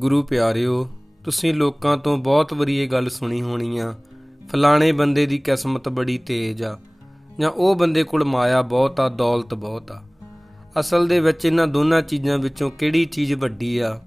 ਗੁਰੂ ਪਿਆਰਿਓ, ਤੁਸੀਂ ਲੋਕਾਂ ਤੋਂ ਬਹੁਤ ਵਾਰੀ ਇਹ ਗੱਲ ਸੁਣੀ ਹੋਣੀ ਆ, ਫਲਾਣੇ ਬੰਦੇ ਦੀ ਕਿਸਮਤ ਬੜੀ ਤੇਜ਼ ਆ, ਜਾਂ ਉਹ ਬੰਦੇ ਕੋਲ ਮਾਇਆ ਬਹੁਤ ਆ, ਦੌਲਤ ਬਹੁਤ ਆ। ਅਸਲ ਦੇ ਵਿੱਚ ਇਹਨਾਂ ਦੋਨਾਂ ਚੀਜ਼ਾਂ ਵਿੱਚੋਂ ਕਿਹੜੀ ਚੀਜ਼ ਵੱਡੀ ਆ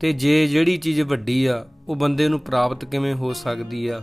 ਤੇ ਜੇ ਜਿਹੜੀ ਚੀਜ਼ ਵੱਡੀ ਆ, ਉਹ ਬੰਦੇ ਨੂੰ ਪ੍ਰਾਪਤ ਕਿਵੇਂ ਹੋ ਸਕਦੀ ਆ,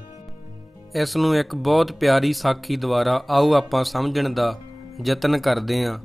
ਇਸ ਨੂੰ ਇੱਕ ਬਹੁਤ ਪਿਆਰੀ ਸਾਖੀ ਦੁਆਰਾ ਆਓ ਆਪਾਂ ਸਮਝਣ ਦਾ ਯਤਨ ਕਰਦੇ ਹਾਂ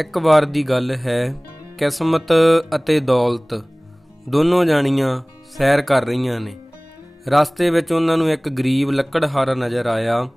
ਇੱਕ ਵਾਰ ਦੀ ਗੱਲ ਹੈ, ਕਿਸਮਤ ਅਤੇ ਦੌਲਤ। ਦੋਨੋਂ ਜਾਣੀਆਂ ਸੈਰ ਕਰ ਰਹੀਆਂ ਨੇ। ਰਸਤੇ ਵਿੱਚ ਉਹਨਾਂ ਨੂੰ ਇੱਕ ਗਰੀਬ ਲੱਕੜਹਾਰਾ ਨਜ਼ਰ ਆਇਆ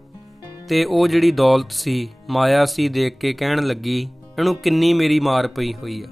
ਤੇ ਉਹ ਜਿਹੜੀ ਦੌਲਤ ਸੀ, ਮਾਇਆ ਸੀ ਦੇਖ ਕੇ ਕਹਿਣ ਲੱਗੀ, ਇਹਨੂੰ ਕਿੰਨੀ ਮੇਰੀ ਮਾਰ ਪਈ ਹੋਈ ਆ।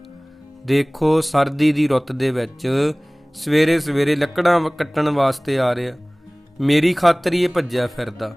ਦੇਖੋ, ਸਰਦੀ ਦੀ ਰੁੱਤ ਦੇ ਵਿੱਚ ਸਵੇਰੇ ਸਵੇਰੇ ਲੱਕੜਾਂ ਕੱਟਣ ਵਾਸਤੇ ਆ ਰਿਹਾ। ਮੇਰੀ ਖਾਤਰ ਹੀ ਇਹ ਭੱਜਿਆ ਫਿਰਦਾ।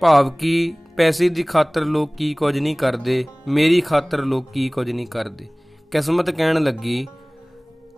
ਭਾਵ ਕਿ ਪੈਸੇ ਦੀ ਖਾਤਰ ਲੋਕ ਕੀ ਕੁਝ ਨਹੀਂ ਕਰਦੇ, ਮੇਰੀ ਖਾਤਰ ਲੋਕ ਕੀ ਕੁਝ ਨਹੀਂ ਕਰਦੇ। ਕਿਸਮਤ ਕਹਿਣ ਲੱਗੀ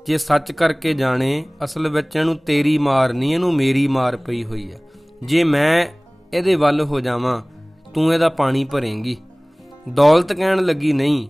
ਜੇ ਸੱਚ ਕਰਕੇ ਜਾਣੇ, ਅਸਲ ਵਿੱਚ ਇਹਨੂੰ ਤੇਰੀ ਮਾਰ ਨਹੀਂ ਇਹਨੂੰ ਮੇਰੀ ਮਾਰ ਪਈ ਹੋਈ ਆ। ਜੇ ਮੈਂ ਇਹਦੇ ਵੱਲ ਹੋ ਜਾਵਾਂ, ਤੂੰ ਇਹਦਾ ਪਾਣੀ ਭਰੇਂਗੀ। ਦੌਲਤ ਕਹਿਣ ਲੱਗੀ, ਨਹੀਂ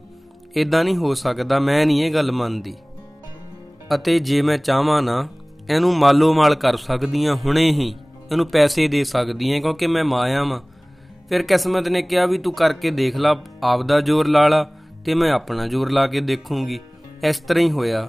ਇਦਾਂ ਨਹੀਂ ਹੋ ਸਕਦਾ, ਮੈਂ ਨਹੀਂ ਇਹ ਗੱਲ ਮੰਨਦੀ। ਅਤੇ ਜੇ ਮੈਂ ਚਾਹਾਂ ਨਾ, ਇਹਨੂੰ ਮਾਲੋ ਮਾਲ ਕਰ ਸਕਦੀ ਹਾਂ ਹੁਣੇ ਹੀ, ਇਹਨੂੰ ਪੈਸੇ ਦੇ ਸਕਦੀ ਹਾਂ ਕਿਉਂਕਿ ਮੈਂ ਮਾਇਆ ਵਾਂ। ਫਿਰ ਕਿਸਮਤ ਨੇ ਕਿਹਾ ਵੀ ਤੂੰ ਕਰਕੇ ਦੇਖ ਲਾ, ਆਪਦਾ ਜ਼ੋਰ ਲਾ ਲਾ, ਤੇ ਮੈਂ ਆਪਣਾ ਜ਼ੋਰ ਲਾ ਕੇ ਦੇਖੂੰਗੀ। ਇਸ ਤਰ੍ਹਾਂ ਹੀ ਹੋਇਆ।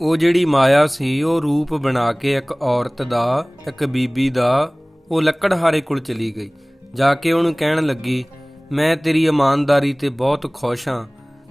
ਉਹ ਜਿਹੜੀ ਮਾਇਆ ਸੀ, ਉਹ ਰੂਪ ਬਣਾ ਕੇ ਇੱਕ ਔਰਤ ਦਾ, ਇੱਕ ਬੀਬੀ ਦਾ, ਉਹ ਲੱਕੜਹਾਰੇ ਕੋਲ ਚਲੀ ਗਈ। ਜਾ ਕੇ ਉਹਨੂੰ ਕਹਿਣ ਲੱਗੀ, ਮੈਂ ਤੇਰੀ ਇਮਾਨਦਾਰੀ ਤੇ ਬਹੁਤ ਖੁਸ਼ ਹਾਂ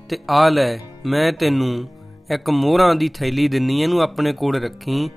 ਤੇ ਆ ਲੈ, ਮੈਂ ਤੈਨੂੰ ਇੱਕ ਮੋਹਰਾਂ ਦੀ ਥੈਲੀ ਦਿੰਨੀ, ਇਹਨੂੰ ਆਪਣੇ ਕੋਲ ਰੱਖੀ।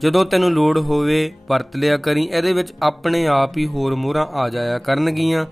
ਜਦੋਂ ਤੈਨੂੰ ਲੋੜ ਹੋਵੇ ਵਰਤ ਲਿਆ ਕਰੀ। ਇਹਦੇ ਵਿੱਚ ਆਪਣੇ ਆਪ ਹੀ ਹੋਰ ਮੋਹਰਾਂ ਆ ਜਾਇਆ ਕਰਨਗੀਆਂ।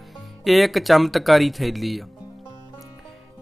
ਇਹ ਇੱਕ ਚਮਤਕਾਰੀ ਥੈਲੀ ਆ।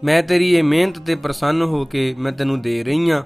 ਮੈਂ ਤੇਰੀ ਇਹ ਮਿਹਨਤ ਤੇ ਪ੍ਰਸੰਨ ਹੋ ਕੇ ਮੈਂ ਤੈਨੂੰ ਦੇ ਰਹੀ ਆ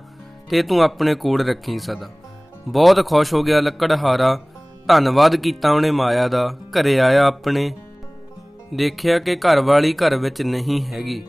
ਤੇ ਤੂੰ ਆਪਣੇ ਕੋਲ ਰੱਖੀ ਸਦਾ। ਬਹੁਤ ਖੁਸ਼ ਹੋ ਗਿਆ ਲੱਕੜਹਾਰਾ। ਧੰਨਵਾਦ ਕੀਤਾ ਉਹਨੇ ਮਾਇਆ ਦਾ। ਘਰੇ ਆਇਆ ਆਪਣੇ। ਦੇਖਿਆ ਕਿ ਘਰ ਵਾਲੀ ਘਰ ਵਿੱਚ ਨਹੀਂ ਹੈਗੀ।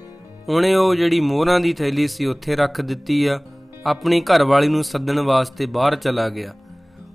ਉਹਨੇ ਉਹ ਜਿਹੜੀ ਮੋਹਰਾਂ ਦੀ ਥੈਲੀ ਸੀ ਉੱਥੇ ਰੱਖ ਦਿੱਤੀ ਆ। ਆਪਣੀ ਘਰ ਵਾਲੀ ਨੂੰ ਸੱਦਣ ਵਾਸਤੇ ਬਾਹਰ ਚਲਾ ਗਿਆ।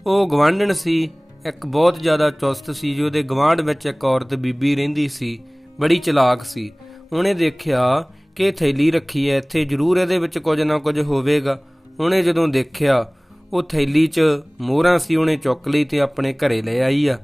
ਉਹ ਗਵਾਂਢਣ ਸੀ। ਇੱਕ ਬਹੁਤ ਜ਼ਿਆਦਾ ਚੁਸਤ ਸੀ, ਜੋ ਉਹਦੇ ਗਵਾਂਢ ਵਿੱਚ ਇੱਕ ਔਰਤ ਬੀਬੀ ਰਹਿੰਦੀ ਸੀ। ਬੜੀ ਚਲਾਕ ਸੀ। ਉਹਨੇ ਦੇਖਿਆ ਕਿ ਥੈਲੀ ਰੱਖੀ ਹੈ। ਇੱਥੇ ਜ਼ਰੂਰ ਇਹਦੇ ਵਿੱਚ ਕੁਝ ਨਾ ਕੁਝ ਹੋਵੇਗਾ। ਉਹਨੇ ਜਦੋਂ ਦੇਖਿਆ, ਉਹ ਥੈਲੀ 'ਚ ਮੋਹਰਾਂ ਸੀ, ਉਹਨੇ ਚੁੱਕ ਲਈ ਤੇ ਆਪਣੇ ਘਰੇ ਲੈ ਆਈ ਆ।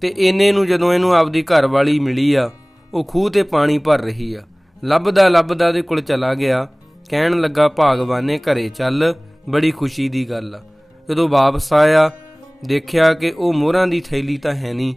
ਤੇ ਇਹਨੇ ਨੂੰ ਜਦੋਂ ਇਹਨੂੰ ਆਪਦੀ ਘਰ ਵਾਲੀ ਮਿਲੀ ਆ, ਉਹ ਖੂਹ ਤੇ ਪਾਣੀ ਭਰ ਰਹੀ ਆ। ਲੱਭਦਾ ਲੱਭਦਾ ਉਹਦੇ ਕੋਲ ਚਲਾ ਗਿਆ। ਕਹਿਣ ਲੱਗਾ, ਭਾਗਵਾਨੇ ਘਰੇ ਚੱਲ, ਬੜੀ ਖੁਸ਼ੀ ਦੀ ਗੱਲ ਆ। ਜਦੋਂ ਵਾਪਸ ਆਇਆ, ਦੇਖਿਆ ਕਿ ਉਹ ਮੋਹਰਾਂ ਦੀ ਥੈਲੀ ਤਾਂ ਹੈ ਨਹੀਂ।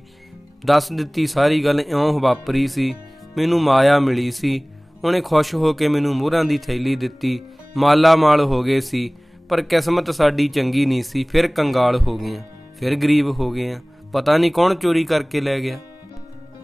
ਦੱਸ ਦਿੱਤੀ ਸਾਰੀ ਗੱਲ ਇਉਂ ਵਾਪਰੀ ਸੀ, ਮੈਨੂੰ ਮਾਇਆ ਮਿਲੀ ਸੀ। ਉਹਨੇ ਖੁਸ਼ ਹੋ ਕੇ ਮੈਨੂੰ ਮੋਹਰਾਂ ਦੀ ਥੈਲੀ ਦਿੱਤੀ। ਮਾਲਾ ਮਾਲ ਹੋ ਗਏ ਸੀ, ਪਰ ਕਿਸਮਤ ਸਾਡੀ ਚੰਗੀ ਨਹੀਂ ਸੀ, ਫਿਰ ਕੰਗਾਲ ਹੋ ਗਏ ਫਿਰ ਗਰੀਬ ਹੋ ਗਏ ਆ ਪਤਾ ਨਹੀਂ ਕੌਣ ਚੋਰੀ ਕਰਕੇ ਲੈ ਗਿਆ।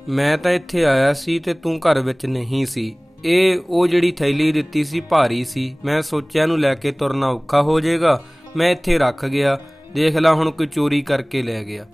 ਮੈਂ ਤਾਂ ਇੱਥੇ ਆਇਆ ਸੀ ਤੇ ਤੂੰ ਘਰ ਵਿੱਚ ਨਹੀਂ ਸੀ। ਇਹ ਉਹ ਜਿਹੜੀ ਥੈਲੀ ਦਿੱਤੀ ਸੀ ਭਾਰੀ ਸੀ, ਮੈਂ ਸੋਚਿਆ ਨੂੰ ਲੈ ਕੇ ਤੁਰਨਾ ਔਖਾ ਹੋ ਜਾਏਗਾ, ਮੈਂ ਇੱਥੇ ਰੱਖ ਗਿਆ, ਦੇਖ ਲੈ ਹੁਣ ਕੋਈ ਚੋਰੀ ਕਰਕੇ ਲੈ ਗਿਆ।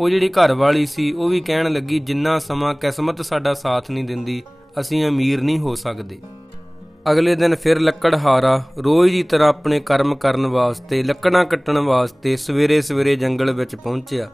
ਉਹ ਜਿਹੜੀ ਘਰ ਵਾਲੀ ਸੀ, ਉਹ ਵੀ ਕਹਿਣ ਲੱਗੀ, ਜਿੰਨਾ ਸਮਾਂ ਕਿਸਮਤ ਸਾਡਾ ਸਾਥ ਨਹੀਂ ਦਿੰਦੀ, ਅਸੀਂ ਅਮੀਰ ਨਹੀਂ ਹੋ ਸਕਦੇ। ਅਗਲੇ ਦਿਨ ਫਿਰ ਲੱਕੜਹਾਰਾ ਰੋਜ਼ ਦੀ ਤਰ੍ਹਾਂ ਆਪਣੇ ਕਰਮ ਕਰਨ ਵਾਸਤੇ, ਲੱਕੜਾਂ ਕੱਟਣ ਵਾਸਤੇ ਸਵੇਰੇ ਸਵੇਰੇ ਜੰਗਲ ਵਿੱਚ ਪਹੁੰਚਿਆ।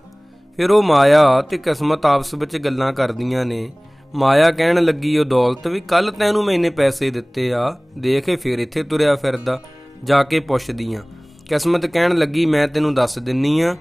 ਫਿਰ ਉਹ ਮਾਇਆ ਤੇ ਕਿਸਮਤ ਆਪਸ ਵਿੱਚ ਗੱਲਾਂ ਕਰਦੀਆਂ ਨੇ। ਮਾਇਆ ਕਹਿਣ ਲੱਗੀ, ਉਹ ਦੌਲਤ ਵੀ ਕੱਲ ਤੈਨੂੰ ਮੈਂ ਇੰਨੇ ਪੈਸੇ ਦਿੱਤੇ ਆ। ਦੇਖੇ ਫਿਰ ਇੱਥੇ ਤੁਰਿਆ ਫਿਰਦਾ, ਜਾ ਕੇ ਪੁੱਛਦੀ ਪੁੱਛਦੀਆਂ। ਕਿਸਮਤ ਕਹਿਣ ਲੱਗੀ, ਮੈਂ ਤੈਨੂੰ ਦੱਸ ਦਿੰਨੀ ਆ,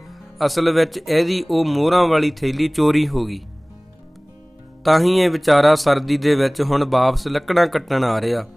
ਅਸਲ ਵਿੱਚ ਇਹਦੀ ਉਹ ਮੋਹਰਾਂ ਵਾਲੀ ਥੈਲੀ ਚੋਰੀ ਹੋ ਗਈ। ਤਾਂ ਹੀ ਇਹ ਵਿਚਾਰਾ ਸਰਦੀ ਦੇ ਵਿੱਚ ਹੁਣ ਵਾਪਸ ਲੱਕੜਾਂ ਕੱਟਣ ਆ ਰਿਹਾ।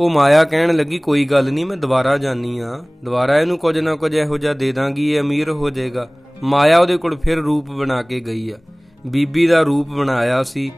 ਉਹ ਮਾਇਆ ਕਹਿਣ ਲੱਗੀ, ਕੋਈ ਗੱਲ ਨਹੀਂ, ਮੈਂ ਦੁਬਾਰਾ ਜਾਨੀ ਆ। ਦੁਬਾਰਾ ਇਹਨੂੰ ਕੁਝ ਨਾ ਕੁਝ ਇਹੋ ਜਿਹਾ ਦੇ ਦਾਂਗੀ, ਇਹ ਅਮੀਰ ਹੋ ਜਾਏਗਾ। ਮਾਇਆ ਉਹਦੇ ਕੋਲ ਫਿਰ ਰੂਪ ਬਣਾ ਕੇ ਗਈ ਆ। ਬੀਬੀ ਦਾ ਰੂਪ ਬਣਾਇਆ ਸੀ।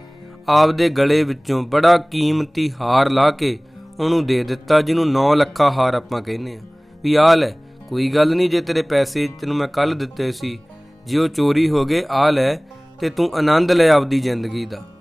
ਆਪਦੇ ਗਲੇ ਵਿੱਚੋਂ ਬੜਾ ਕੀਮਤੀ ਹਾਰ ਲਾ ਕੇ ਉਹਨੂੰ ਦੇ ਦਿੱਤਾ, ਜਿਹਨੂੰ 9 ਲੱਖਾ ਹਾਰ ਆਪਾਂ ਕਹਿੰਦੇ ਆ। ਵੀ ਆ ਲੈ, ਕੋਈ ਗੱਲ ਨਹੀਂ, ਜੇ ਤੇਰੇ ਪੈਸੇ ਤੈਨੂੰ ਮੈਂ ਕੱਲ ਦਿੱਤੇ ਸੀ, ਜੇ ਉਹ ਚੋਰੀ ਹੋ ਗਏ ਆ ਲੈ, ਤੇ ਤੂੰ ਆਨੰਦ ਲੈ ਆਪਦੀ ਜ਼ਿੰਦਗੀ ਦਾ।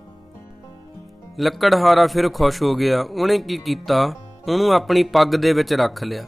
ਲੱਕੜਹਾਰਾ ਫਿਰ ਖੁਸ਼ ਹੋ ਗਿਆ। ਉਹਨੇ ਕੀ ਕੀਤਾ? ਉਹਨੂੰ ਆਪਣੀ ਪੱਗ ਦੇ ਵਿੱਚ ਰੱਖ ਲਿਆ।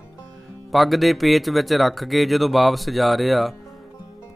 ਪੱਗ ਦੇ ਪੇਚ ਵਿੱਚ ਰੱਖ ਕੇ ਜਦੋਂ ਵਾਪਸ ਜਾ ਰਿਹਾ,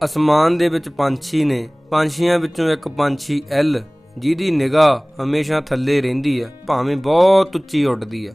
ਅਸਮਾਨ ਦੇ ਵਿੱਚ ਪੰਛੀ ਨੇ। ਪੰਛੀਆਂ ਵਿੱਚੋਂ ਇੱਕ ਪੰਛੀ ਐਲ, ਜਿਹਦੀ ਨਿਗਾਹ ਹਮੇਸ਼ਾ ਥੱਲੇ ਰਹਿੰਦੀ ਆ ਭਾਵੇਂ ਬਹੁਤ ਉੱਚੀ ਉੱਡਦੀ ਆ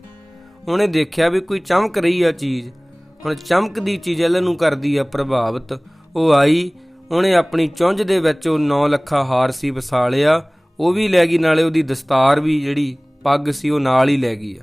ਉਹਨੇ ਦੇਖਿਆ ਵੀ ਕੋਈ ਚਮਕ ਰਹੀ ਆ ਚੀਜ਼। ਹੁਣ ਚਮਕਦੀ ਚੀਜ਼ ਐਲ ਨੂੰ ਕਰਦੀ ਆ ਪ੍ਰਭਾਵਿਤ। ਉਹ ਆਈ, ਉਹਨੇ ਆਪਣੀ ਚੁੰਝ ਦੇ ਵਿੱਚ ਉਹ 9 ਲੱਖਾ ਹਾਰ ਸੀ ਵਸਾ ਲਿਆ ਉਹ ਵੀ ਲੈ ਗਈ, ਨਾਲੇ ਉਹਦੀ ਦਸਤਾਰ ਵੀ ਜਿਹੜੀ ਪੱਗ ਸੀ, ਉਹ ਨਾਲ ਹੀ ਲੈ ਗਈ ਆ।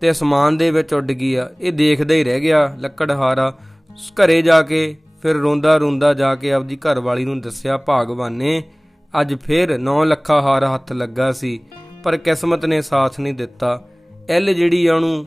ਤੇ ਅਸਮਾਨ ਦੇ ਵਿੱਚ ਉੱਡ ਗਈ ਆ। ਇਹ ਦੇਖਦਾ ਹੀ ਰਹਿ ਗਿਆ ਲੱਕੜਹਾਰਾ। ਘਰੇ ਜਾ ਕੇ ਫਿਰ ਰੋਂਦਾ ਰੋਂਦਾ ਜਾ ਕੇ ਆਪਦੀ ਘਰਵਾਲੀ ਨੂੰ ਦੱਸਿਆ, ਭਾਗਵਾਨ ਨੇ ਅੱਜ ਫਿਰ 9 ਲੱਖਾ ਹਾਰ ਹੱਥ ਲੱਗਾ ਸੀ, ਪਰ ਕਿਸਮਤ ਨੇ ਸਾਥ ਨਹੀਂ ਦਿੱਤਾ। ਐਲ ਜਿਹੜੀ ਆ ਉਹਨੂੰ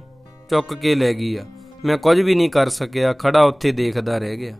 ਚੁੱਕ ਕੇ ਲੈ ਗਈ ਆ। ਮੈਂ ਕੁਝ ਵੀ ਨਹੀਂ ਕਰ ਸਕਿਆ, ਖੜਾ ਉੱਥੇ ਦੇਖਦਾ ਰਹਿ ਗਿਆ।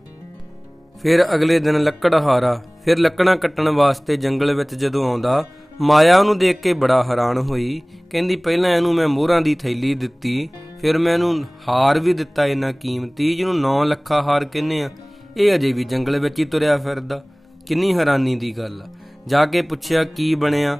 ਫਿਰ ਅਗਲੇ ਦਿਨ ਲੱਕੜਹਾਰਾ ਫਿਰ ਲੱਕੜਾਂ ਕੱਟਣ ਵਾਸਤੇ ਜੰਗਲ ਵਿੱਚ ਜਦੋਂ ਆਉਂਦਾ, ਮਾਇਆ ਉਹਨੂੰ ਦੇਖ ਕੇ ਬੜਾ ਹੈਰਾਨ ਹੋਈ। ਕਹਿੰਦੀ, ਪਹਿਲਾਂ ਇਹਨੂੰ ਮੈਂ ਮੋਹਰਾਂ ਦੀ ਥੈਲੀ ਦਿੱਤੀ, ਫਿਰ ਮੈਂ ਇਹਨੂੰ ਹਾਰ ਵੀ ਦਿੱਤਾ ਇੰਨਾ ਕੀਮਤੀ, ਜਿਹਨੂੰ 9 ਲੱਖਾਂ ਹਾਰ ਕਹਿੰਦੇ ਆ। ਇਹ ਅਜੇ ਵੀ ਜੰਗਲ ਵਿੱਚ ਹੀ ਤੁਰਿਆ ਫਿਰਦਾ। ਕਿੰਨੀ ਹੈਰਾਨੀ ਦੀ ਗੱਲ ਆ। ਜਾ ਕੇ ਪੁੱਛਿਆ, ਕੀ ਬਣਿਆ?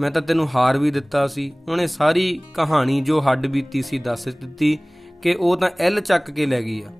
ਮੈਂ ਤਾਂ ਤੈਨੂੰ ਹਾਰ ਵੀ ਦਿੱਤਾ ਸੀ। ਉਹਨੇ ਸਾਰੀ ਕਹਾਣੀ ਜੋ ਹੱਡ ਬੀਤੀ ਸੀ ਦੱਸ ਦਿੱਤੀ ਕਿ ਉਹ ਤਾਂ ਐਲ ਚੱਕ ਕੇ ਲੈ ਗਈ ਆ।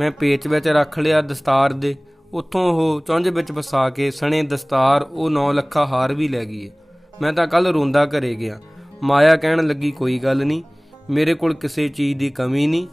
ਮੈਂ ਪੇਚ ਵਿੱਚ ਰੱਖ ਲਿਆ ਦਸਤਾਰ ਦੇ। ਉੱਥੋਂ ਉਹ ਚੁੰਝ ਵਿੱਚ ਫਸਾ ਕੇ ਸਣੇ ਦਸਤਾਰ ਉਹ 9 ਲੱਖਾ ਹਾਰ ਵੀ ਲੈ ਗਈ ਹੈ ਮੈਂ ਤਾਂ ਕੱਲ ਰੋਂਦਾ ਘਰੇ ਗਿਆ। ਮਾਇਆ ਕਹਿਣ ਲੱਗੀ, ਕੋਈ ਗੱਲ ਨਹੀਂ, ਮੇਰੇ ਕੋਲ ਕਿਸੇ ਚੀਜ਼ ਦੀ ਕਮੀ ਨਹੀਂ।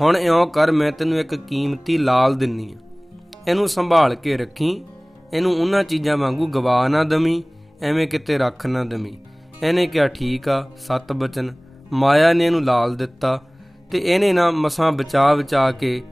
ਹੁਣ ਇਉਂ ਕਰ, ਮੈਂ ਤੈਨੂੰ ਇੱਕ ਕੀਮਤੀ ਲਾਲ ਦਿੰਨੀ ਆ। ਇਹਨੂੰ ਸੰਭਾਲ ਕੇ ਰੱਖੀ। ਇਹਨੂੰ ਉਹਨਾਂ ਚੀਜ਼ਾਂ ਵਾਂਗੂ ਗਵਾ ਨਾ ਦਮੀ ਐਵੇਂ ਕਿਤੇ ਰੱਖ ਨਾ ਦਮੀ ਇਹਨੇ ਕਿਹਾ, ਠੀਕ ਆ, ਸੱਤ ਬਚਨ। ਮਾਇਆ ਨੇ ਇਹਨੂੰ ਲਾਲ ਦਿੱਤਾ ਤੇ ਇਹਨੇ ਨਾ ਮਸਾਂ ਬਚਾ ਬਚਾ ਕੇ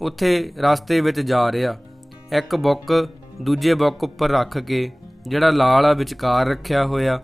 ਉੱਥੇ ਰਸਤੇ ਵਿੱਚ ਜਾ ਰਿਹਾ। ਇੱਕ ਬੁੱਕ ਦੂਜੇ ਬੁੱਕ ਉੱਪਰ ਰੱਖ ਕੇ, ਜਿਹੜਾ ਲਾਲ ਆ, ਵਿਚਕਾਰ ਰੱਖਿਆ ਹੋਇਆ,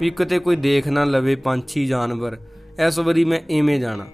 ਵੀ ਕਿਤੇ ਕੋਈ ਦੇਖ ਨਾ ਲਵੇ ਪੰਛੀ, ਜਾਨਵਰ। ਇਸ ਵਾਰੀ ਮੈਂ ਐਵੇਂ ਜਾਣਾ।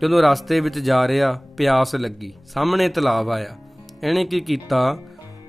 ਜਦੋਂ ਰਸਤੇ ਵਿੱਚ ਜਾ ਰਿਹਾ, ਪਿਆਸ ਲੱਗੀ। ਸਾਹਮਣੇ ਤਲਾਬ ਆਇਆ। ਇਹਨੇ ਕੀ ਕੀਤਾ?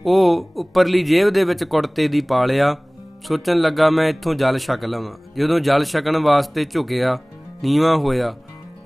ਉਹ ਉੱਪਰਲੀ ਜੇਬ ਦੇ ਵਿੱਚ ਕੁੜਤੇ ਦੀ ਪਾਲਿਆ। ਸੋਚਣ ਲੱਗਾ, ਮੈਂ ਇੱਥੋਂ ਜਲ ਛਕ ਲਵਾਂ। ਜਦੋਂ ਜਲ ਛਕਣ ਵਾਸਤੇ ਝੁਕਿਆ, ਨੀਵਾ ਹੋਇਆ।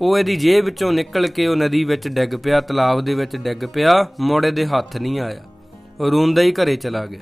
ਉਹ ਇਹਦੀ ਜੇਬ ਵਿੱਚੋਂ ਨਿਕਲ ਕੇ ਉਹ ਨਦੀ ਵਿੱਚ ਡਿੱਗ ਪਿਆ, ਤਲਾਬ ਦੇ ਵਿੱਚ ਡਿੱਗ ਪਿਆ, ਮੋੜੇ ਦੇ ਹੱਥ ਨਹੀਂ ਆਇਆ। ਉਹ ਰੋਂਦਾ ਹੀ ਘਰੇ ਚਲਾ ਗਿਆ।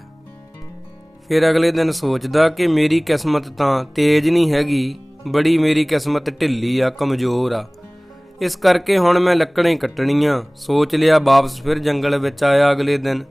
ਫਿਰ ਅਗਲੇ ਦਿਨ ਸੋਚਦਾ ਕਿ ਮੇਰੀ ਕਿਸਮਤ ਤਾਂ ਤੇਜ਼ ਨਹੀਂ ਹੈਗੀ, ਬੜੀ ਮੇਰੀ ਕਿਸਮਤ ਢਿੱਲੀ ਆ, ਕਮਜ਼ੋਰ ਆ। ਇਸ ਕਰਕੇ ਹੁਣ ਮੈਂ ਲੱਕੜਾਂ ਕੱਟਣੀਆਂ। ਸੋਚ ਲਿਆ ਵਾਪਸ ਫਿਰ ਜੰਗਲ ਵਿੱਚ ਆਇਆ ਅਗਲੇ ਦਿਨ।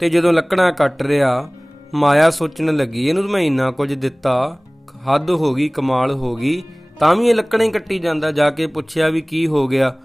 ਤੇ ਜਦੋਂ ਲੱਕੜਾਂ ਕੱਟ ਰਿਹਾ, ਮਾਇਆ ਸੋਚਣ ਲੱਗੀ, ਇਹਨੂੰ ਮੈਂ ਇੰਨਾ ਕੁਝ ਦਿੱਤਾ, ਹੱਦ ਹੋ ਗਈ, ਕਮਾਲ ਹੋ ਗਈ। ਤਾਂ ਵੀ ਇਹ ਲੱਕੜਾਂ ਹੀ ਕੱਟੀ ਜਾਂਦਾ, ਜਾ ਕੇ ਪੁੱਛਿਆ ਵੀ ਕੀ ਹੋ ਗਿਆ।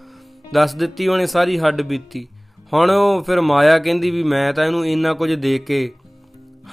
ਦੱਸ ਦਿੱਤੀ ਉਹਨੇ ਸਾਰੀ ਹੱਡ ਬੀਤੀ। ਹੁਣ ਉਹ ਫਿਰ ਮਾਇਆ ਕਹਿੰਦੀ ਵੀ ਮੈਂ ਤਾਂ ਇਹਨੂੰ ਇੰਨਾ ਕੁਝ ਦੇ ਕੇ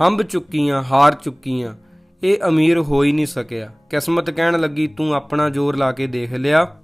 ਹੰਬ ਚੁੱਕੀਆਂ, ਹਾਰ ਚੁੱਕੀਆਂ। ਇਹ ਅਮੀਰ ਹੋ ਹੀ ਨਹੀਂ ਸਕਿਆ। ਕਿਸਮਤ ਕਹਿਣ ਲੱਗੀ, ਤੂੰ ਆਪਣਾ ਜ਼ੋਰ ਲਾ ਕੇ ਦੇਖ ਲਿਆ।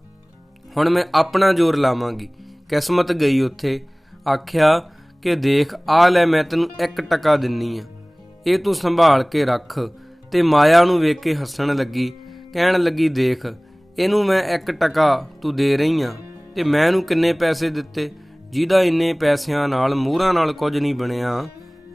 ਹੁਣ ਮੈਂ ਆਪਣਾ ਜ਼ੋਰ ਲਾਵਾਂਗੀ। ਕਿਸਮਤ ਗਈ ਉੱਥੇ। ਆਖਿਆ ਕਿ ਦੇਖ, ਆ ਲੈ, ਮੈਂ ਤੈਨੂੰ 1 ਟਕਾ ਦਿੰਨੀ ਆ। ਇਹ ਤੂੰ ਸੰਭਾਲ ਕੇ ਰੱਖ। ਤੇ ਮਾਇਆ ਨੂੰ ਵੇਖ ਕੇ ਹੱਸਣ ਲੱਗੀ। ਕਹਿਣ ਲੱਗੀ, ਦੇਖ, ਇਹਨੂੰ ਮੈਂ 1 ਟਕਾ ਤੂੰ ਦੇ ਰਹੀ ਆ ਤੇ ਮੈਂ ਇਹਨੂੰ ਕਿੰਨੇ ਪੈਸੇ ਦਿੱਤੇ? ਜਿਹਦਾ ਇੰਨੇ ਪੈਸਿਆਂ ਨਾਲ ਮੂਹਰਾਂ ਨਾਲ ਕੁਝ ਨਹੀਂ ਬਣਿਆ,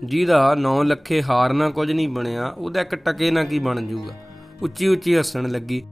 ਜਿਹਦਾ 9 ਲੱਖੇ ਹਾਰ ਨਾਲ ਕੁਝ ਨਹੀਂ ਬਣਿਆ, ਉਹਦਾ ਇੱਕ ਟਕੇ ਨਾਲ ਕੀ ਬਣ ਜਾਊਗਾ ਉੱਚੀ ਉੱਚੀ ਹੱਸਣ ਲੱਗੀ।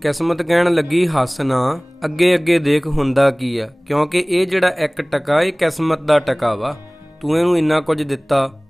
ਕਿਸਮਤ ਕਹਿਣ ਲੱਗੀ, ਹੱਸ ਨਾ, ਅੱਗੇ ਅੱਗੇ ਦੇਖ ਹੁੰਦਾ ਕੀ ਆ? ਕਿਉਂਕਿ ਇਹ ਜਿਹੜਾ ਇੱਕ ਟਕਾ, ਇਹ ਕਿਸਮਤ ਦਾ ਟਕਾ ਵਾ। ਤੂੰ ਇਹਨੂੰ ਇੰਨਾ ਕੁਝ ਦਿੱਤਾ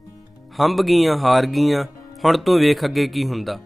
ਹੰਬ ਗਈਆਂ, ਹਾਰ ਗਈਆਂ, ਹੁਣ ਤੂੰ ਵੇਖ ਅੱਗੇ ਕੀ ਹੁੰਦਾ।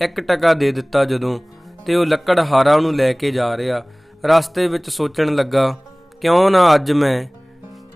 ਇੱਕ ਟਕਾ ਦੇ ਦਿੱਤਾ ਜਦੋਂ ਤੇ ਉਹ ਲੱਕੜ ਹਾਰਾ ਉਹਨੂੰ ਲੈ ਕੇ ਜਾ ਰਿਹਾ। ਰਸਤੇ ਵਿੱਚ ਸੋਚਣ ਲੱਗਾ, ਕਿਉਂ ਨਾ ਅੱਜ ਮੈਂ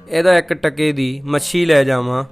ਇਹਦਾ ਇੱਕ ਟਕੇ ਦੀ ਮੱਛੀ ਲੈ ਜਾਵਾਂ?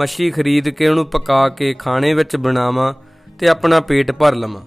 ਮੱਛੀ ਖਰੀਦ ਕੇ ਉਹਨੂੰ ਪਕਾ ਕੇ ਖਾਣੇ ਵਿੱਚ ਬਣਾਵਾਂ ਤੇ ਆਪਣਾ ਪੇਟ ਭਰ ਲਵਾਂ।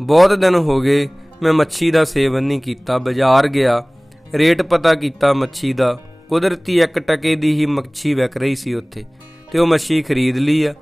ਬਹੁਤ ਦਿਨ ਹੋ ਗਏ, ਮੈਂ ਮੱਛੀ ਦਾ ਸੇਵਨ ਨਹੀਂ ਕੀਤਾ, ਬਾਜ਼ਾਰ ਗਿਆ। ਰੇਟ ਪਤਾ ਕੀਤਾ ਮੱਛੀ ਦਾ। ਕੁਦਰਤੀ ਇੱਕ ਟਕੇ ਦੀ ਹੀ ਮੱਛੀ ਵਿਕ ਰਹੀ ਸੀ ਉੱਥੇ ਤੇ ਉਹ ਮੱਛੀ ਖਰੀਦ ਲਈ ਆ।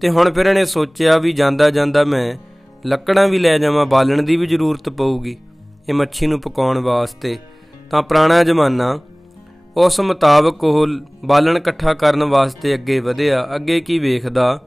ਤੇ ਹੁਣ ਫਿਰ ਇਹਨੇ ਸੋਚਿਆ ਵੀ ਜਾਂਦਾ ਜਾਂਦਾ ਮੈਂ ਲੱਕੜਾਂ ਵੀ ਲੈ ਜਾਵਾਂ, ਬਾਲਣ ਦੀ ਵੀ ਜ਼ਰੂਰਤ ਪਊਗੀ। ਇਹ ਮੱਛੀ ਨੂੰ ਪਕਾਉਣ ਵਾਸਤੇ। ਤਾਂ ਪੁਰਾਣਾ ਜ਼ਮਾਨਾ, ਉਸ ਮੁਤਾਬਕ ਉਹ ਬਾਲਣ ਇਕੱਠਾ ਕਰਨ ਵਾਸਤੇ ਅੱਗੇ ਵਧਿਆ। ਅੱਗੇ ਕੀ ਵੇਖਦਾ?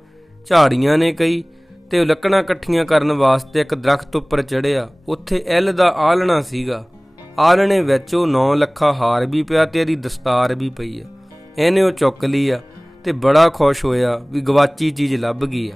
ਝਾੜੀਆਂ ਨੇ ਕਈ ਤੇ ਉਹ ਲੱਕੜਾਂ ਇਕੱਠੀਆਂ ਕਰਨ ਵਾਸਤੇ ਇੱਕ ਦਰਖਤ ਉੱਪਰ ਚੜਿਆ ਉੱਥੇ ਐਲ ਦਾ ਆਲਣਾ ਸੀਗਾ। ਆਲਣੇ ਵਿੱਚ ਉਹ 9 ਲੱਖਾ ਹਾਰ ਵੀ ਪਿਆ ਤੇ ਇਹਦੀ ਦਸਤਾਰ ਵੀ ਪਈ ਆ। ਇਹਨੇ ਉਹ ਚੁੱਕ ਲਈ ਆ ਤੇ ਬੜਾ ਖੁਸ਼ ਹੋਇਆ ਵੀ ਗਵਾਚੀ ਚੀਜ਼ ਲੱਭ ਗਈ ਆ।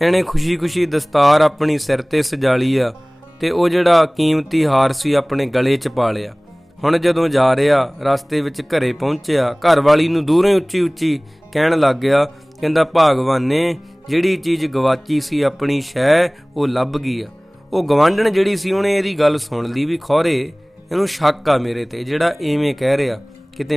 ਇਹਨੇ ਖੁਸ਼ੀ-ਖੁਸ਼ੀ ਦਸਤਾਰ ਆਪਣੀ ਸਿਰ ਤੇ ਸਜਾ ਲਈ ਆ ਤੇ ਉਹ ਜਿਹੜਾ ਕੀਮਤੀ ਹਾਰ ਸੀ ਆਪਣੇ ਗਲੇ 'ਚ ਪਾ ਲਿਆ। ਹੁਣ ਜਦੋਂ ਜਾ ਰਿਹਾ, ਰਸਤੇ ਵਿੱਚ ਘਰੇ ਪਹੁੰਚਿਆ ਘਰ ਵਾਲੀ ਨੂੰ ਦੂਰੋਂ ਉੱਚੀ-ਉੱਚੀ ਕਹਿਣ ਲੱਗ ਗਿਆ, ਕਹਿੰਦਾ, ਭਾਗਵਾਨ ਨੇ ਜਿਹੜੀ ਚੀਜ਼ ਗਵਾਚੀ ਸੀ ਆਪਣੀ ਸ਼ੈ, ਉਹ ਲੱਭ ਗਈ ਆ। ਉਹ ਗਵਾਂਢਣ ਜਿਹੜੀ ਸੀ ਉਹਨੇ ਇਹਦੀ ਗੱਲ ਸੁਣ ਲਈ ਵੀ, ਖੋਰੇ, ਇਹਨੂੰ ਸ਼ੱਕ ਆ ਮੇਰੇ ਤੇ, ਜਿਹੜਾ ਐਵੇਂ ਕਹਿ ਰਿਹਾ, ਕਿਤੇ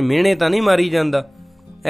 ਮਿਹਣੇ ਤਾਂ ਨਹੀਂ ਮਾਰੀ ਜਾਂਦਾ?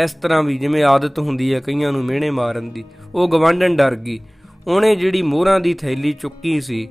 ਇਸ ਤਰ੍ਹਾਂ ਵੀ ਜਿਵੇਂ ਆਦਤ ਹੁੰਦੀ ਹੈ ਕਈਆਂ ਨੂੰ ਮਿਹਣੇ ਮਾਰਨ ਦੀ, ਉਹ ਗਵਾਂਢਣ ਡਰ ਗਈ। ਉਹਨੇ ਜਿਹੜੀ ਮੋਹਰਾਂ ਦੀ ਥੈਲੀ ਚੁੱਕੀ ਸੀ,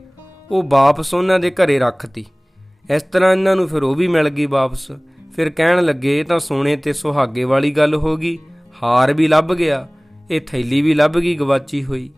ਉਹ ਵਾਪਸ ਉਹਨਾਂ ਦੇ ਘਰੇ ਰੱਖਤੀ। ਇਸ ਤਰ੍ਹਾਂ ਇਹਨਾਂ ਨੂੰ ਫਿਰ ਉਹ ਵੀ ਮਿਲ ਗਈ ਵਾਪਸ। ਫਿਰ ਕਹਿਣ ਲੱਗੇ, ਇਹ ਤਾਂ ਸੋਨੇ ਤੇ ਸੁਹਾਗੇ ਵਾਲੀ ਗੱਲ ਹੋ ਗਈ। ਹਾਰ ਵੀ ਲੱਭ ਗਿਆ, ਇਹ ਥੈਲੀ ਵੀ ਲੱਭ ਗਈ ਗਵਾਚੀ ਹੋਈ।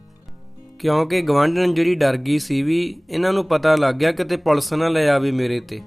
ਕਿਉਂਕਿ ਗਵਾਂਢਣ ਜਿਹੜੀ ਡਰ ਗਈ ਸੀ ਵੀ ਇਹਨਾਂ ਨੂੰ ਪਤਾ ਲੱਗ ਗਿਆ ਕਿਤੇ ਪੁਲਿਸ ਨਾ ਲੈ ਆਵੇ ਮੇਰੇ ਤੇ।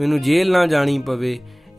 ਮੈਨੂੰ ਜੇਲ੍ਹ ਨਾ ਜਾਣੀ ਪਵੇ।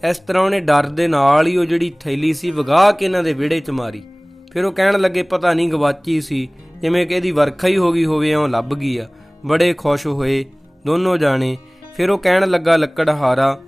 ਇਸ ਤਰ੍ਹਾਂ ਉਹਨੇ ਡਰ ਦੇ ਨਾਲ ਹੀ ਉਹ ਜਿਹੜੀ ਥੈਲੀ ਸੀ ਵਗਾ ਕੇ ਇਹਨਾਂ ਦੇ ਵਿਹੜੇ 'ਚ ਮਾਰੀ। ਫਿਰ ਉਹ ਕਹਿਣ ਲੱਗੇ, ਪਤਾ ਨਹੀਂ ਗਵਾਚੀ ਸੀ, ਜਿਵੇਂ ਕਿ ਇਹਦੀ ਵਰਖਾ ਹੀ ਹੋ ਗਈ ਹੋਵੇ ਉਹ ਲੱਭ ਗਈ ਆ। ਬੜੇ ਖੁਸ਼ ਹੋਏ ਦੋਨੋਂ ਜਾਣੇ। ਫਿਰ ਉਹ ਕਹਿਣ ਲੱਗਾ, ਲੱਕੜਹਾਰਾ,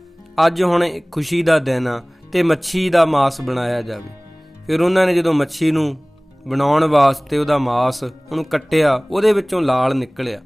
ਅੱਜ ਹੁਣ ਖੁਸ਼ੀ ਦਾ ਦਿਨ ਆ ਤੇ ਮੱਛੀ ਦਾ ਮਾਸ ਬਣਾਇਆ ਜਾਵੇ। ਫਿਰ ਉਹਨਾਂ ਨੇ ਜਦੋਂ ਮੱਛੀ ਨੂੰ ਬਣਾਉਣ ਵਾਸਤੇ ਉਹਦਾ ਮਾਸ ਉਹਨੂੰ ਕੱਟਿਆ, ਉਹਦੇ ਵਿੱਚੋਂ ਲਾਲ ਨਿਕਲਿਆ।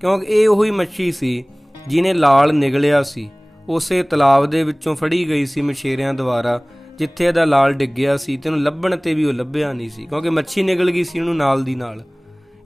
ਕਿਉਂਕਿ ਇਹ ਉਹੀ ਮੱਛੀ ਸੀ ਜਿਹਨੇ ਲਾਲ ਨਿਗਲਿਆ ਸੀ। ਉਸੇ ਤਲਾਬ ਦੇ ਵਿੱਚੋਂ ਫੜੀ ਗਈ ਸੀ ਮਛੇਰਿਆਂ ਦੁਆਰਾ, ਜਿੱਥੇ ਇਹਦਾ ਲਾਲ ਡਿੱਗਿਆ ਸੀ ਤੇ ਉਹਨੂੰ ਲੱਭਣ ਤੇ ਵੀ ਉਹ ਲੱਭਿਆ ਨਹੀਂ ਸੀ, ਕਿਉਂਕਿ ਮੱਛੀ ਨਿਕਲ ਗਈ ਸੀ ਉਹਨੂੰ ਨਾਲ ਦੀ ਨਾਲ।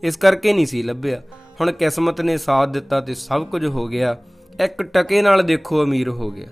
ਇਸ ਕਰਕੇ ਨਹੀਂ ਸੀ ਲੱਭਿਆ। ਹੁਣ ਕਿਸਮਤ ਨੇ ਸਾਥ ਦਿੱਤਾ ਤੇ ਸਭ ਕੁਝ ਹੋ ਗਿਆ। ਇੱਕ ਟਕੇ ਨਾਲ ਦੇਖੋ ਅਮੀਰ ਹੋ ਗਿਆ।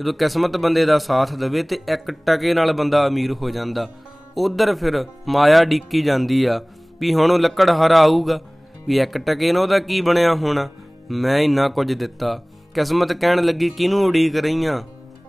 ਜਦੋਂ ਕਿਸਮਤ ਬੰਦੇ ਦਾ ਸਾਥ ਦੇਵੇ ਤੇ ਇੱਕ ਟਕੇ ਨਾਲ ਬੰਦਾ ਅਮੀਰ ਹੋ ਜਾਂਦਾ। ਉਧਰ ਫਿਰ ਮਾਇਆ ਡੀਕੀ ਜਾਂਦੀ ਆ ਵੀ ਹੁਣ ਉਹ ਲੱਕੜ ਲੱਕੜਹਾਰਾ ਆਊਗਾ, ਵੀ ਇੱਕ ਟਕੇ ਨਾਲ ਉਹਦਾ ਕੀ ਬਣਿਆ ਹੋਣਾ? ਮੈਂ ਇੰਨਾ ਕੁਝ ਦਿੱਤਾ। ਕਿਸਮਤ ਕਹਿਣ ਲੱਗੀ, ਕਿਹਨੂੰ ਉਡੀਕ ਰਹੀਆਂ?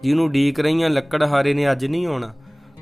ਜਿਹਨੂੰ ਉਡੀਕ ਰਹੀਆਂ, ਲੱਕੜ ਹਾਰੇ ਨੇ ਅੱਜ ਨਹੀਂ ਆਉਣਾ।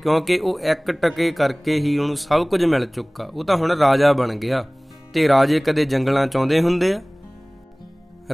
ਕਿਉਂਕਿ ਉਹ ਇੱਕ ਟਕੇ ਕਰਕੇ ਹੀ ਉਹਨੂੰ ਸਭ ਕੁਝ ਮਿਲ ਚੁੱਕਾ। ਉਹ ਤਾਂ ਹੁਣ ਰਾਜਾ ਬਣ ਗਿਆ। ਤੇ ਰਾਜੇ ਕਦੇ ਜੰਗਲਾਂ ਚ ਆਉਂਦੇ ਹੁੰਦੇ ਆ?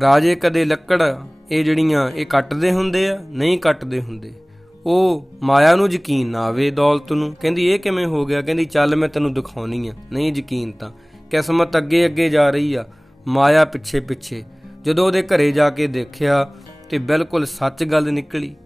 ਰਾਜੇ ਕਦੇ ਲੱਕੜ, ਇਹ ਜਿਹੜੀਆਂ, ਇਹ ਕੱਟਦੇ ਹੁੰਦੇ ਆ? ਨਹੀਂ ਕੱਟਦੇ ਹੁੰਦੇ। ਉਹ ਮਾਇਆ ਨੂੰ ਯਕੀਨ ਨਾ ਆਵੇ ਦੌਲਤ ਨੂੰ। ਕਹਿੰਦੀ, ਇਹ ਕਿਵੇਂ ਹੋ ਗਿਆ? ਕਹਿੰਦੀ, ਚੱਲ ਮੈਂ ਤੈਨੂੰ ਦਿਖਾਉਣੀ ਆ। ਨਹੀਂ ਯਕੀਨ ਤਾਂ। ਕਿਸਮਤ ਅੱਗੇ ਅੱਗੇ ਜਾ ਰਹੀ ਆ। ਮਾਇਆ ਪਿੱਛੇ ਪਿੱਛੇ। ਜਦੋਂ ਉਹਦੇ ਘਰੇ ਜਾ ਕੇ ਦੇਖਿਆ ਤੇ ਬਿਲਕੁਲ ਸੱਚ ਗੱਲ ਨਿਕਲੀ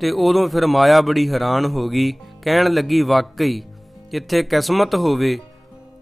ਤੇ ਉਦੋਂ ਫਿਰ ਮਾਇਆ ਬੜੀ ਹੈਰਾਨ ਹੋ ਗਈ, ਕਹਿਣ ਲੱਗੀ, ਵਾਕਈ, ਜਿੱਥੇ ਕਿਸਮਤ ਹੋਵੇ,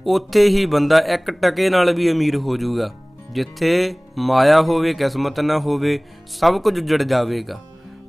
ਉੱਥੇ ਹੀ ਬੰਦਾ ਇੱਕ ਟਕੇ ਨਾਲ ਵੀ ਅਮੀਰ ਹੋ ਜਾਊਗਾ। ਜਿੱਥੇ ਮਾਇਆ ਹੋਵੇ, ਕਿਸਮਤ ਨਾ ਹੋਵੇ, ਸਭ ਕੁਝ ਉੱਜੜ ਜਾਵੇਗਾ।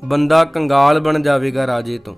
ਬੰਦਾ ਕੰਗਾਲ ਬਣ ਜਾਵੇਗਾ ਰਾਜੇ ਤੋਂ।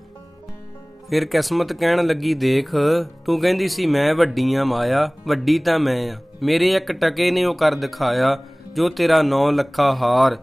ਫਿਰ ਕਿਸਮਤ ਕਹਿਣ ਲੱਗੀ, ਦੇਖ, ਤੂੰ ਕਹਿੰਦੀ ਸੀ ਮੈਂ ਵੱਡੀ ਆ ਮਾਇਆ, ਵੱਡੀ ਤਾਂ ਮੈਂ ਆ। ਮੇਰੇ ਇੱਕ ਟਕੇ ਨੇ ਉਹ ਕਰ ਦਿਖਾਇਆ ਜੋ ਤੇਰਾ ਨੌ ਲੱਖਾ ਹਾਰ,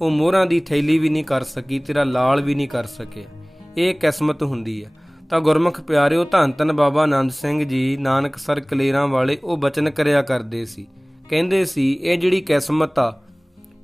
ਉਹ ਮੋਹਰਾਂ ਦੀ ਥੈਲੀ ਵੀ ਨਹੀਂ ਕਰ ਸਕੀ, ਤੇਰਾ ਲਾਲ ਵੀ ਨਹੀਂ ਕਰ ਸਕਿਆ ਇਹ ਕਿਸਮਤ ਹੁੰਦੀ ਆ ਤਾਂ ਗੁਰਮੁਖ ਪਿਆਰਿਓ ਧੰਨ ਧੰਨ ਬਾਬਾ ਆਨੰਦ ਸਿੰਘ ਜੀ, ਨਾਨਕ ਸਰ ਕਲੇਰਾਂ ਵਾਲੇ, ਉਹ ਬਚਨ ਕਰਿਆ ਕਰਦੇ ਸੀ। ਕਹਿੰਦੇ ਸੀ, ਇਹ ਜਿਹੜੀ ਕਿਸਮਤ ਆ,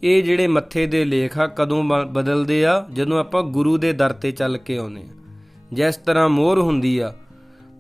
ਇਹ ਜਿਹੜੇ ਮੱਥੇ ਦੇ ਲੇਖ ਆ, ਕਦੋਂ ਬ- ਬਦਲਦੇ ਆ? ਜਦੋਂ ਆਪਾਂ ਗੁਰੂ ਦੇ ਦਰ ਤੇ ਚੱਲ ਕੇ ਆਉਨੇ ਆ। ਜਿਸ ਤਰ੍ਹਾਂ ਮੋਹਰ ਹੁੰਦੀ ਆ,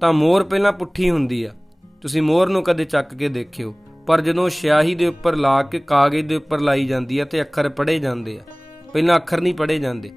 ਤਾਂ ਮੋਹਰ ਪਹਿਲਾਂ ਪੁੱਠੀ ਹੁੰਦੀ ਆ। ਤੁਸੀਂ ਮੋਹਰ ਨੂੰ ਕਦੇ ਚੱਕ ਕੇ ਦੇਖਿਓ। ਪਰ ਜਦੋਂ ਸਿਆਹੀ ਦੇ ਉੱਪਰ ਲਾ ਕੇ ਕਾਗਜ਼ ਦੇ ਉੱਪਰ ਲਾਈ ਜਾਂਦੀ ਆ ਤੇ ਅੱਖਰ ਪੜ੍ਹੇ ਜਾਂਦੇ ਆ, ਪਹਿਲਾਂ ਅੱਖਰ ਨਹੀਂ ਪੜ੍ਹੇ ਜਾਂਦੇ।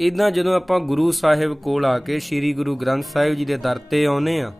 ਇਦਾਂ ਜਦੋਂ ਆਪਾਂ ਗੁਰੂ ਸਾਹਿਬ ਕੋਲ ਆ ਕੇ ਸ੍ਰੀ ਗੁਰੂ ਗ੍ਰੰਥ ਸਾਹਿਬ ਜੀ ਦੇ ਦਰ ਤੇ ਆਉਨੇ ਆ,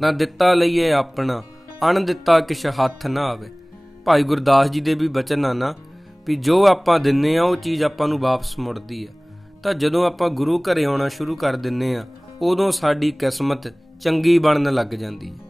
ਤਾਂ ਦਿੱਤਾ ਲਈਏ ਆਪਣਾ ਅਣ ਦਿੱਤਾ ਕਿਛ ਹੱਥ ਨਾ ਆਵੇ। ਭਾਈ ਗੁਰਦਾਸ ਜੀ ਦੇ ਵੀ ਬਚਨ ਆ ਨਾ, ਵੀ ਜੋ ਆਪਾਂ ਦਿੰਨੇ ਆ, ਉਹ ਚੀਜ਼ ਆਪਾਂ ਨੂੰ ਵਾਪਸ ਮੁੜਦੀ ਆ। ਤਾਂ ਜਦੋਂ ਆਪਾਂ ਗੁਰੂ ਘਰੇ ਆਉਣਾ ਸ਼ੁਰੂ ਕਰ ਦਿੰਨੇ ਆ, ਉਦੋਂ ਸਾਡੀ ਕਿਸਮਤ ਚੰਗੀ ਬਣਨ ਲੱਗ ਜਾਂਦੀ ਹੈ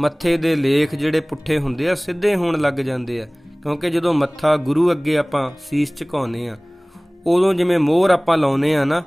ਮੱਥੇ ਦੇ ਲੇਖ ਜਿਹੜੇ ਪੁੱਠੇ ਹੁੰਦੇ ਆ, ਸਿੱਧੇ ਹੋਣ ਲੱਗ ਜਾਂਦੇ ਆ। ਕਿਉਂਕਿ ਜਦੋਂ ਮੱਥਾ ਗੁਰੂ ਅੱਗੇ ਆਪਾਂ ਸੀਸ ਝੁਕਾਉਂਦੇ ਆ, ਉਦੋਂ ਜਿਵੇਂ ਮੋਹਰ ਆਪਾਂ ਲਾਉਨੇ ਆ ਨਾ,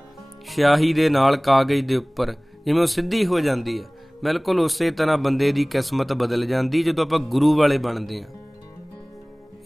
ਸਿਆਹੀ ਦੇ ਨਾਲ ਕਾਗਜ਼ ਦੇ ਉੱਪਰ, ਜਿਵੇਂ ਉਹ ਸਿੱਧੀ ਹੋ ਜਾਂਦੀ ਆ। ਬਿਲਕੁਲ ਉਸੇ ਤਰ੍ਹਾਂ ਬੰਦੇ ਦੀ ਕਿਸਮਤ ਬਦਲ ਜਾਂਦੀ ਜਦੋਂ ਆਪਾਂ ਗੁਰੂ ਵਾਲੇ ਬਣਦੇ ਆ।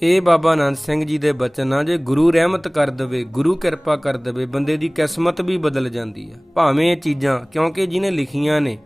ਇਹ ਬਾਬਾ ਆਨੰਦ ਸਿੰਘ ਜੀ ਦੇ ਬਚਨ ਆ, ਜੇ ਗੁਰੂ ਰਹਿਮਤ ਕਰ ਦਵੇ, ਗੁਰੂ ਕਿਰਪਾ ਕਰ ਦਵੇ, ਬੰਦੇ ਦੀ ਕਿਸਮਤ ਵੀ ਬਦਲ ਜਾਂਦੀ ਆ। ਭਾਵੇਂ ਇਹ ਚੀਜ਼ਾਂ, ਕਿਉਂਕਿ ਜਿਹਨੇ ਲਿਖੀਆਂ ਨੇ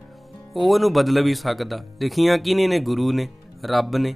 ਉਹ ਉਹਨੂੰ ਬਦਲ ਵੀ ਸਕਦਾ। ਲਿਖੀਆਂ ਕਿਹਨੇ ਨੇ? ਗੁਰੂ ਨੇ, ਰੱਬ ਨੇ।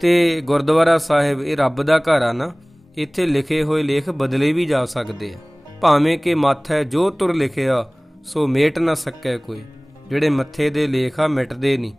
ਤੇ ਗੁਰਦੁਆਰਾ ਸਾਹਿਬ, ਇਹ ਰੱਬ ਦਾ ਘਰ ਆ ਨਾ, ਇੱਥੇ ਲਿਖੇ ਹੋਏ ਲੇਖ ਬਦਲੇ ਵੀ ਜਾ ਸਕਦੇ ਆ। ਭਾਵੇਂ ਕਿ ਮੱਥ ਜੋ ਤੁਰ ਲਿਖਿਆ, ਸੋ ਮੇਟ ਨਾ ਸਕੈ ਕੋਈ। ਜਿਹੜੇ ਮੱਥੇ ਦੇ ਲੇਖ ਆ, ਮਿਟਦੇ ਨਹੀਂ।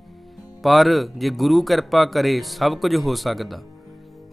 ਪਰ ਜੇ ਗੁਰੂ ਕਿਰਪਾ ਕਰੇ, ਸਭ ਕੁਝ ਹੋ ਸਕਦਾ।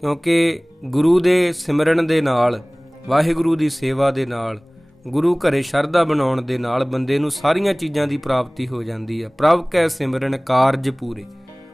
ਕਿਉਂਕਿ ਗੁਰੂ ਦੇ ਸਿਮਰਨ ਦੇ ਨਾਲ, ਵਾਹਿਗੁਰੂ ਦੀ ਸੇਵਾ ਦੇ ਨਾਲ ਗੁਰੂ ਘਰੇ ਸ਼ਰਧਾ ਬਣਾਉਣ ਦੇ ਨਾਲ ਬੰਦੇ ਨੂੰ ਸਾਰੀਆਂ ਚੀਜ਼ਾਂ ਦੀ ਪ੍ਰਾਪਤੀ ਹੋ ਜਾਂਦੀ ਹੈ। ਪ੍ਰਭ ਕੈ ਸਿਮਰਨ ਕਾਰਜ ਪੂਰੇ,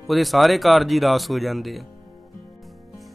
ਉਹਦੇ ਸਾਰੇ ਕਾਰਜ ਹੀ ਰਾਸ ਹੋ ਜਾਂਦੇ ਆ।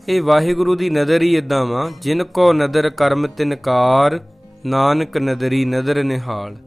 ਇਹ ਵਾਹਿਗੁਰੂ ਦੀ ਨਜ਼ਰ ਹੀ ਇਦਾਂ ਵਾ, ਜਿਨ ਕੋ ਨਦਰ ਕਰਮ ਤਿਨਕਾਰ ਨਾਨਕ ਨਦਰੀ ਨਦਰ ਨਿਹਾਲ।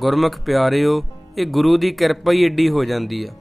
ਗੁਰਮੁਖ ਪਿਆਰਿਓ, ਇਹ ਗੁਰੂ ਦੀ ਕਿਰਪਾ ਹੀ ਏਡੀ ਹੋ ਜਾਂਦੀ ਆ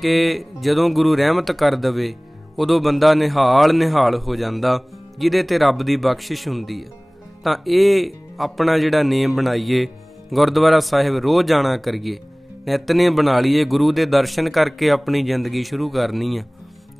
ਕਿ ਜਦੋਂ ਗੁਰੂ ਰਹਿਮਤ ਕਰ ਦਵੇ, ਉਦੋਂ ਬੰਦਾ ਨਿਹਾਲ ਨਿਹਾਲ ਹੋ ਜਾਂਦਾ, ਜਿਹਦੇ ਤੇ ਰੱਬ ਦੀ ਬਖਸ਼ਿਸ਼ ਹੁੰਦੀ ਆ। ਤਾਂ ਇਹ ਆਪਣਾ ਜਿਹੜਾ ਨੇਮ ਬਣਾਈਏ, ਗੁਰਦੁਆਰਾ ਸਾਹਿਬ ਰੋਜ਼ ਜਾਣਾ ਕਰੀਏ। ਨਿਤਨੇ ਬਣਾ ਲਈਏ, ਗੁਰੂ ਦੇ ਦਰਸ਼ਨ ਕਰਕੇ ਆਪਣੀ ਜ਼ਿੰਦਗੀ ਸ਼ੁਰੂ ਕਰਨੀ ਆ।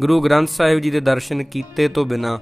ਗੁਰੂ ਗ੍ਰੰਥ ਸਾਹਿਬ ਜੀ ਦੇ ਦਰਸ਼ਨ ਕੀਤੇ ਤੋਂ ਬਿਨਾ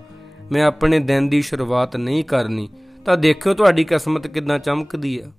ਮੈਂ ਆਪਣੇ ਦਿਨ ਦੀ ਸ਼ੁਰੂਆਤ ਨਹੀਂ ਕਰਨੀ। ਤਾਂ ਦੇਖਿਓ ਤੁਹਾਡੀ ਕਿਸਮਤ ਕਿਦਾਂ ਚਮਕਦੀ ਆ।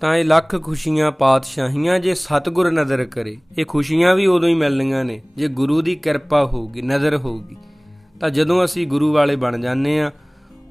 ਤਾਂ ਇਹ ਲੱਖ ਖੁਸ਼ੀਆਂ ਪਾਤਸ਼ਾਹੀਆਂ ਜੇ ਸਤਿਗੁਰ ਨਜ਼ਰ ਕਰੇ, ਇਹ ਖੁਸ਼ੀਆਂ ਵੀ ਉਦੋਂ ਹੀ ਮਿਲਣੀਆਂ ਨੇ, ਜੇ ਗੁਰੂ ਦੀ ਕਿਰਪਾ ਹੋਊਗੀ, ਨਜ਼ਰ ਹੋਊਗੀ। ਤਾਂ ਜਦੋਂ ਅਸੀਂ ਗੁਰੂ ਵਾਲੇ ਬਣ ਜਾਂਦੇ ਆ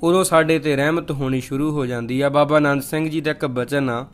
ਉਦੋਂ ਸਾਡੇ ਤੇ ਰਹਿਮਤ ਹੋਣੀ ਸ਼ੁਰੂ ਹੋ ਜਾਂਦੀ ਆ। ਬਾਬਾ ਆਨੰਦ ਸਿੰਘ ਜੀ ਦਾ ਇੱਕ ਬਚਨ ਆ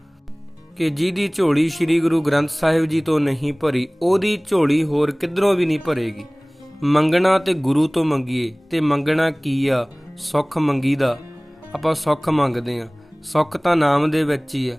ਕਿ ਜਿਹਦੀ ਝੋਲੀ ਸ੍ਰੀ ਗੁਰੂ ਗ੍ਰੰਥ ਸਾਹਿਬ ਜੀ ਤੋਂ ਨਹੀਂ ਭਰੀ, ਉਹਦੀ ਝੋਲੀ ਹੋਰ ਕਿਧਰੋਂ ਵੀ ਨਹੀਂ ਭਰੇਗੀ। ਮੰਗਣਾ ਤੇ ਗੁਰੂ ਤੋਂ ਮੰਗੀਏ, ਤੇ ਮੰਗਣਾ ਕੀ ਆ? ਸੁੱਖ ਮੰਗੀਦਾ। ਆਪਾਂ ਸੁੱਖ ਮੰਗਦੇ ਆ। ਸੁੱਖ ਤਾਂ ਨਾਮ ਦੇ ਵਿੱਚ ਹੀ ਆ।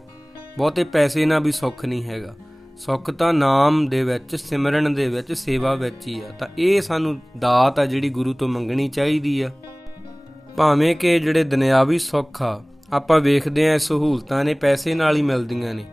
ਬਹੁਤੇ ਪੈਸੇ ਨਾਲ ਵੀ ਸੁੱਖ ਨਹੀਂ ਹੈਗਾ। ਸੁੱਖ ਤਾਂ ਨਾਮ ਦੇ ਵਿੱਚ, ਸਿਮਰਨ ਦੇ ਵਿੱਚ, ਸੇਵਾ ਵਿੱਚ ਹੀ ਆ। ਤਾਂ ਇਹ ਸਾਨੂੰ ਦਾਤ ਆ ਜਿਹੜੀ ਗੁਰੂ ਤੋਂ ਮੰਗਣੀ ਚਾਹੀਦੀ ਆ। ਭਾਵੇਂ ਕਿ ਜਿਹੜੇ ਦੁਨਿਆਵੀ ਸੁੱਖ ਆ, ਆਪਾਂ ਵੇਖਦੇ ਆ ਇਹ ਸਹੂਲਤਾਂ ਨੇ, ਪੈਸੇ ਨਾਲ ਹੀ ਮਿਲਦੀਆਂ ਨੇ,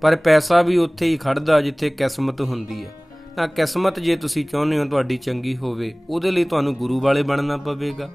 ਪਰ ਪੈਸਾ ਵੀ ਉੱਥੇ ਹੀ ਖੜਦਾ ਜਿੱਥੇ ਕਿਸਮਤ ਹੁੰਦੀ ਹੈ ਤਾਂ ਕਿਸਮਤ ਜੇ ਤੁਸੀਂ ਚਾਹੁੰਦੇ ਹੋ ਤੁਹਾਡੀ ਚੰਗੀ ਹੋਵੇ, ਉਹਦੇ ਲਈ ਤੁਹਾਨੂੰ ਗੁਰੂ ਵਾਲੇ ਬਣਨਾ ਪਵੇਗਾ।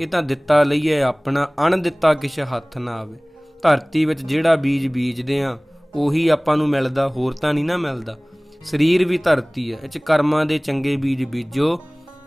ਇਹ ਤਾਂ ਦਿੱਤਾ ਲਈਏ ਆਪਣਾ ਅਣ ਦਿੱਤਾ ਕਿਛ ਹੱਥ ਨਾ ਆਵੇ। ਧਰਤੀ ਵਿੱਚ ਜਿਹੜਾ ਬੀਜ ਬੀਜਦੇ ਆ, ਉਹੀ ਆਪਾਂ ਨੂੰ ਮਿਲਦਾ, ਹੋਰ ਤਾਂ ਨਹੀਂ ਨਾ ਮਿਲਦਾ। ਸਰੀਰ ਵੀ ਧਰਤੀ ਆ ਇਹ ਚ ਕਰਮਾਂ ਦੇ ਚੰਗੇ ਬੀਜ ਬੀਜੋ,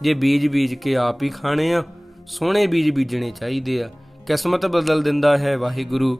ਜੇ ਬੀਜ ਬੀਜ ਕੇ ਆਪ ਹੀ ਖਾਣੇ ਆ ਸੋਹਣੇ ਬੀਜ ਬੀਜਣੇ ਚਾਹੀਦੇ ਆ। ਕਿਸਮਤ ਬਦਲ ਦਿੰਦਾ ਹੈ ਵਾਹਿਗੁਰੂ।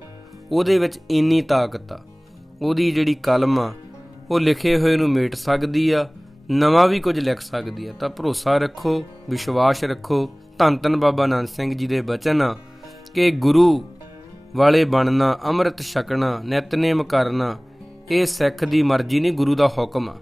ਉਹਦੇ ਵਿੱਚ ਇੰਨੀ ਤਾਕਤ ਆ। ਉਹਦੀ ਜਿਹੜੀ ਕਲਮ ਆ, ਉਹ ਲਿਖੇ ਹੋਏ ਨੂੰ ਮੇਟ ਸਕਦੀ ਆ, ਨਵਾਂ ਵੀ ਕੁਝ ਲਿਖ ਸਕਦੀ ਆ। ਤਾਂ ਭਰੋਸਾ ਰੱਖੋ, ਵਿਸ਼ਵਾਸ ਰੱਖੋ। ਧੰਨ ਧੰਨ ਬਾਬਾ ਨਾਨਕ ਸਿੰਘ ਜੀ ਦੇ ਬਚਨ ਆ ਕਿ ਗੁਰੂ ਵਾਲੇ ਬਣਨਾ, ਅੰਮ੍ਰਿਤ ਛਕਣਾ, ਨਿਤਨੇਮ ਕਰਨਾ, ਇਹ ਸਿੱਖ ਦੀ ਮਰਜ਼ੀ ਨਹੀਂ, ਗੁਰੂ ਦਾ ਹੁਕਮ ਆ।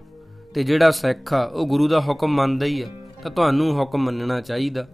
ਤੇ ਜਿਹੜਾ ਸਿੱਖ ਆ, ਉਹ ਗੁਰੂ ਦਾ ਹੁਕਮ ਮੰਨਦਾ ਹੀ ਆ। ਤਾਂ ਤੁਹਾਨੂੰ ਹੁਕਮ ਮੰਨਣਾ ਚਾਹੀਦਾ।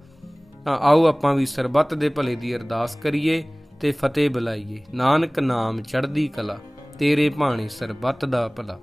ਤਾਂ ਆਓ ਆਪਾਂ ਵੀ ਸਰਬੱਤ ਦੇ ਭਲੇ ਦੀ ਅਰਦਾਸ ਕਰੀਏ ਤੇ ਫਤਿਹ ਬੁਲਾਈਏ। ਨਾਨਕ ਨਾਮ ਚੜ੍ਹਦੀ ਕਲਾ, ਤੇਰੇ ਭਾਣੇ ਸਰਬੱਤ ਦਾ ਭਲਾ।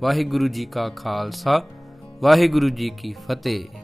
ਵਾਹਿਗੁਰੂ ਜੀ ਕਾ ਖਾਲਸਾ, ਵਾਹਿਗੁਰੂ ਜੀ ਕੀ ਫਤਿਹ।